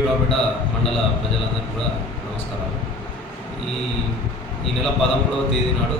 దేవరాపేట మండల ప్రజలందరికీ కూడా నమస్కారాలు. ఈ ఈ నెల పదమూడవ తేదీ నాడు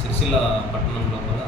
సిరిసిల్ల పట్టణం లోపల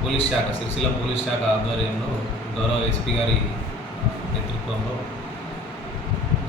పోలీస్ శాఖ సిరిసిల్ల పోలీస్ శాఖ ఆధ్వర్యంలో గౌరవ ఎస్పీ గారి నేతృత్వంలో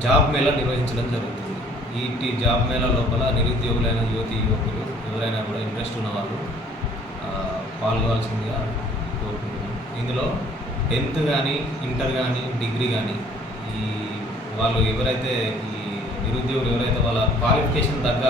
జాబ్ మేళా నిర్వహించడం జరుగుతుంది. ఈ జాబ్ మేళా లోపల నిరుద్యోగులైన యువతి యువకులు ఎవరైనా కూడా ఇంట్రెస్ట్ ఉన్న వాళ్ళు పాల్గొవాల్సిందిగా కోరుకుంటున్నాం. ఇందులో టెన్త్ కానీ ఇంటర్ కానీ డిగ్రీ కానీ ఈ వాళ్ళు ఎవరైతే ఈ నిరుద్యోగులు ఎవరైతే వాళ్ళ క్వాలిఫికేషన్ తగ్గ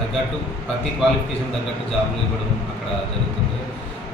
తగ్గట్టు ప్రతి క్వాలిఫికేషన్ తగ్గట్టు జాబులు ఇవ్వడం అక్కడ జరుగుతుంది.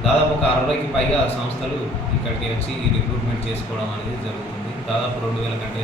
దాదాపు ఒక అరవైకి పైగా సంస్థలు ఇక్కడికి వచ్చి ఈ రిక్రూట్మెంట్ చేసుకోవడం అనేది జరుగుతుంది. దాదాపు రెండు వేల కంటే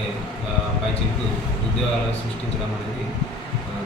పై పైచిలకు ఉద్యోగాలు సృష్టించడం అనేది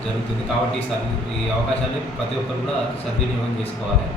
జరుగుతుంది. కాబట్టి ఈ సర్ ఈ అవకాశాన్ని ప్రతి ఒక్కరు కూడా సద్వినియోగం చేసుకోవాలి.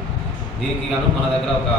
దీనికి గాను మన దగ్గర ఒక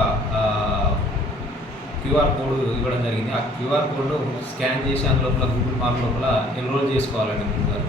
క్యూఆర్ కోడ్ ఇవ్వడం జరిగింది. ఆ క్యూఆర్ కోడ్ స్కాన్ చేసి అందులో గూగుల్ ఫామ్ లోపల ఎన్రోల్ చేసుకోవాలండి ముందుగా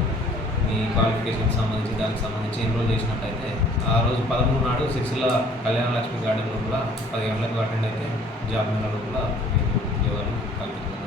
మీ క్వాలిఫికేషన్కి సంబంధించి దానికి సంబంధించి ఎన్రోల్ చేసినట్టయితే ఆ రోజు పదమూడు నాడు సిక్స్ల కళ్యాణ లక్ష్మి గార్డెన్ లోపల పది గంటలకు అటెండ్ అయితే జాబ్ మేళ లోపల మీకు ఉద్యోగాలు కల్పించడం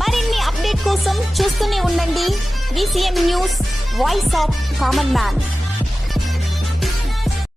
మరిన్ని అప్డేట్ కోసం చూస్తూనే ఉండండి. VCM news voice of common man